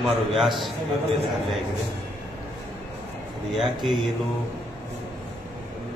ಕುಮಾರ್ ವ್ಯಾಸ್ ಆಗಿದೆ. ಅದು ಯಾಕೆ ಏನು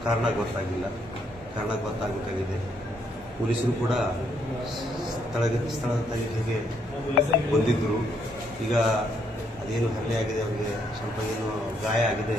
ಕಾರಣ ಗೊತ್ತಾಗಿಲ್ಲ. ಕಾರಣ ಗೊತ್ತಾಗಬೇಕಾಗಿದೆ. ಪೊಲೀಸರು ಕೂಡ ಸ್ಥಳ ಸ್ಥಳದ ತನಿಖೆಗೆ ಬಂದಿದ್ದರು ಈಗ ಅದೇನು ಹಲ್ಲೆ ಆಗಿದೆ ಅವರಿಗೆ ಸ್ವಲ್ಪ ಏನು ಗಾಯ ಆಗಿದೆ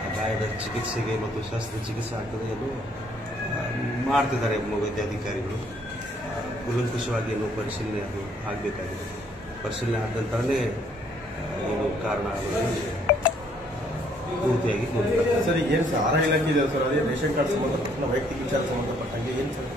ಆ ಗಾಯದ ಚಿಕಿತ್ಸೆಗೆ ಮತ್ತು ಶಸ್ತ್ರಚಿಕಿತ್ಸೆ ಆಗ್ತದೆ ಅದು ಆ, ಮಾಡ್ತಿದ್ದಾರೆ ವೈದ್ಯಾಧಿಕಾರಿಗಳು ಕುಲಂಕುಷವಾಗಿ ಏನು ಪರಿಶೀಲನೆ ಆಗಬೇಕಾಗಿದೆ. ಪರಿಶೀಲನೆ ಆದಂತಾನೇ ಏನು ಕಾರಣ ಅನ್ನೋದನ್ನು ಪೂರ್ತಿಯಾಗಿ ಸರ್ ಏನು ಸರ್ ಆರ ಇಲಾಖೆ ಇದೆ ಸರ್? ಅದೇ ರೇಷನ್ ಕಾರ್ಡ್ ಸಂಬಂಧಪಟ್ಟ ವೈಯಕ್ತಿಕ ವಿಚಾರ ಸಂಬಂಧಪಟ್ಟಂಗೆ ಏನು ಸರ್?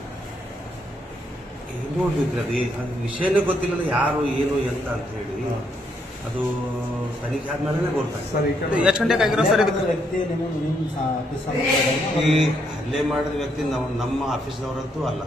ನೋಡ್ಬೇಕ್ರಿ ಅದು? ವಿಷಯನೇ ಗೊತ್ತಿಲ್ಲ ಯಾರು ಏನು ಎಂತ ಅಂತ ಹೇಳಿ. ಅದು ತನಿಖೆ ಆದ್ಮೇಲೆ ಗೊತ್ತಾಗ್ತದೆ ಸರ್ ಈ ಕಡೆ ಎಷ್ಟು ಗಂಟೆಗೆ ಆಗಿರೋ ಸರ್ ಇದಕ್ಕೆ? ವ್ಯಕ್ತಿ ಈ ಹಲ್ಲೆ ಮಾಡಿದ ವ್ಯಕ್ತಿ ನಾವು ನಮ್ಮ ಆಫೀಸ್ದವರಂತೂ ಅಲ್ಲ.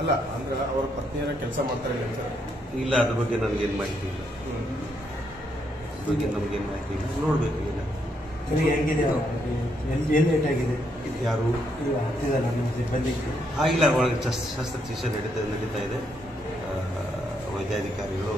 ಅಲ್ಲ ಅಂದ್ರೆ ಅವರ ಪತ್ನಿಯರ ಕೆಲಸ ಮಾಡ್ತಾರೆ ಇಲ್ಲ ಸರ್ ಇಲ್ಲ ಅದ್ರ ಬಗ್ಗೆ ನನಗೇನು ಮಾಹಿತಿ ಇಲ್ಲ. ಬಗ್ಗೆ ನಮಗೇನು ಮಾಹಿತಿ ಇಲ್ಲ. ನೋಡ್ಬೇಕು ಈಗ. ಸರಿ ಹೆಂಗಿದೆ? ಎಲ್ಲಿ ಎಲ್ಲಿ ಲೇಟ್ ಆಗಿದೆ? ಯಾರು? ಹತ್ತಿದಲ್ಲ ನಮ್ಮ ಸಿಬ್ಬಂದಿಗೆ ಆಗಿಲ್ಲ ಒಳಗೆ ಶಸ್ ಶಸ್ತ್ರಚಿಕಿತ್ಸೆ ನಡೀತಾ ನಡೀತಾ ಇದೆ. ಆ, ವೈದ್ಯಾಧಿಕಾರಿಗಳು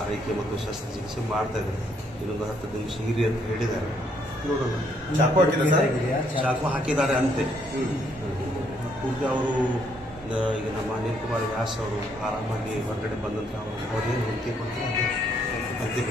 ಆರೈಕೆ ಮತ್ತು ಶಸ್ತ್ರಚಿಕಿತ್ಸೆ ಮಾಡ್ತಾ ಇದ್ದಾರೆ. ಇನ್ನೊಂದು ಹತ್ತು ನಿಮಿಷ ಹಿರಿ ಅಂತ ಹೇಳಿದ್ದಾರೆ. ನೋಡೋಣ. ಚಾಕು ಹಾಕಿದ್ದಾರೆ ಚಾಕು. ಹಾಕಿದ್ದಾರೆ ಅಂತೆ. ಪೂರ್ತಿ ಅವರು ಈಗ ನಮ್ಮ ಅನಿಲ್ ಕುಮಾರ್ ವ್ಯಾಸ್ ಅವರು ಆರಾಮಾಗಿ ಹೊರಗಡೆ ಬಂದಂತ ಅವರು ಅವ್ರೇನು ಹೇಳಿಕೆ ಕೊಡ್ತಾರೆ ಅಂತ್ಯ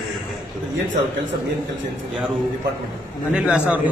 ಸರ್ ಕೆಲಸ ಏನು ಕೆಲಸ ಏನು ಯಾರು? ಡಿಪಾರ್ಟ್ಮೆಂಟ್ ಅನಿಲ್ ವ್ಯಾಸ ಅವರು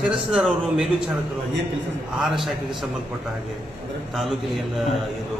ಸೇರಿಸಿದಾರೆ ಅವರು ಮೇಲ್ವಿಚಾರಕರು. ಏನು ಕೆಲಸ ಆಹಾರ ಶಾಖೆಗೆ ಸಂಬಂಧಪಟ್ಟ ಹಾಗೆ ತಾಲೂಕಿನ ಎಲ್ಲ ಏನು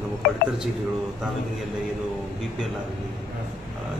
ನಮ್ಮ ಪಡಿತರ ಚೀಟಿಗಳು ತಾಲೂಕಿನ ಎಲ್ಲ ಏನು ಬಿ ಪಿ ಎಲ್ ಆಗಲಿ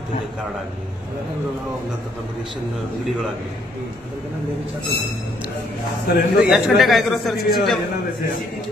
ಜೊತೆ ಕಾರ್ಡ್ ಆಗಲಿ ನಮ್ಮ ರೇಷನ್ ಅಂಗಡಿಗಳಾಗಲಿ.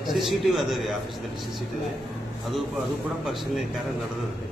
ಸಿ ಸಿ ಟಿ ವಿ ಅದ ರೀ ಆಫೀಸ್ದಲ್ಲಿ ಸಿ ಸಿ ಟಿ ವಿ ಅದು ಅದು ಕೂಡ ಪರಿಶೀಲನೆ ಕಾರ್ಯ ನಡೆದಿದೆ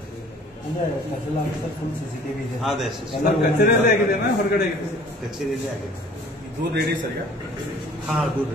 ಅಂದ್ರೆ tehsil officer full C C TV ಅದೇ ಕಚೇರಿಯಲ್ಲೇ ಆಗಿದೆ ದೂರ ರೆಡಿ ಸರ್ ಈಗ? ಹಾ ದೂರ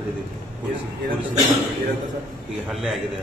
ಸರ್? ಈಗ ಹಲ್ಲೆ ಆಗಿದೆ.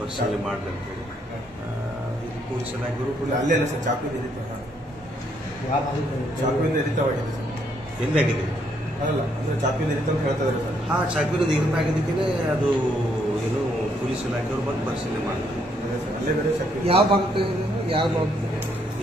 ಪರಿಶೀಲನೆ ಮಾಡಬೇಕು ಕೂಡ ಕೂಡ ಇಲ್ಲ ಅಲ್ಲೇ ಅಲ್ಲ ಸರ್ ಚಾಕುವಿಂದ ಎರಿತ ಯಾವ ಭಾಗದಲ್ಲಿ? ಚಾಕುವಿಂದ ಎರಿತವಾಗಿದೆ ಸರ್. ಎಲ್ಲಿ ಆಗಿದೆ ಅಲ್ಲ ಅಂದರೆ ಚಾಕುವಿಂದ ಎರಿತ ಅಂತ ಹೇಳ್ತಾ ಇದ್ದಾರೆ ಸರ್. ಹಾ ಅದು ಏನು ಪೊಲೀಸ್ ಇಲಾಖೆಯವರು ಬಂದು ಪರಿಶೀಲನೆ ಮಾಡ್ತಾರೆ. ಅಲ್ಲೇ ಬೇರೆ ಚಾಕು. ಯಾವ ಭಾಗಕ್ಕೆ ಯಾವ ಭಾಗಕ್ಕೆ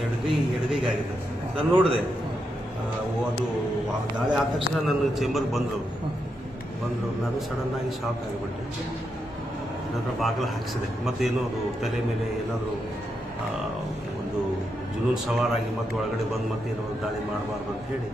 ಎಡಗೈ ಎಡಗೈಗೆ ಆಗಿದೆ ನಾನು ನೋಡಿದೆ. ಅದು ಆ ದಾಳಿ ಆದ ತಕ್ಷಣ ನನ್ನ ಚೇಂಬರ್ಗೆ ಬಂದರು. ಬಂದರು ನಾನು ಸಡನ್ ಆಗಿ ಶಾಕ್ ಆಗಿಬಿಟ್ಟೆ. ನಂತರ ಬಾಗಿಲು ಹಾಕಿಸಿದೆ. ಮತ್ತೇನೋ ಅದು ತಲೆ ಮೇಲೆ ಏನಾದರೂ ಒಂದು ಜುನೂನ್ ಸವಾರಾಗಿ ಮತ್ತೆ ಒಳಗಡೆ ಬಂದು ಮತ್ತೆ ಏನೋ ದಾಳಿ ಮಾಡಬಾರ್ದು ಅಂತ ಹೇಳಿ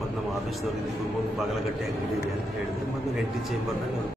ಮತ್ತು ನಮ್ಮ ಆಫೀಸ್ದವ್ರಿಗೆ ಬಂದು ಬಾಗಿಲ ಗಟ್ಟಿಯಾಗಿ ಹಿಡೀರಿ ಅಂತ ಹೇಳಿದ್ರೆ. ಮತ್ತೆ ಎಂಟಿ ಚೇಂಬರ್ನಾಗ